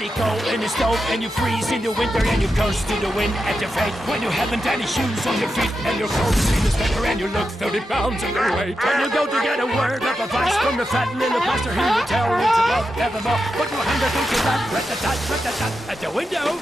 any cold in the stove and you freeze in the winter and you curse to the wind at your fate when you haven't any shoes on your feet and your in the newspaper and you look 30 pounds underweight and you go to get a word of advice from the fat little pastor he will tell you to love evermore? But you hand it to that rat a tat rat a tat at the window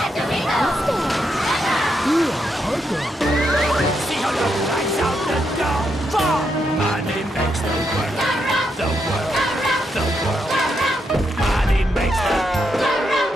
at the window. See how The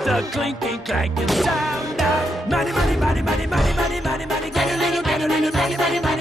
world, clinking, clanking sound of money, money, money, money, money, money, money, money, money, money, money, money, money, money, money, money.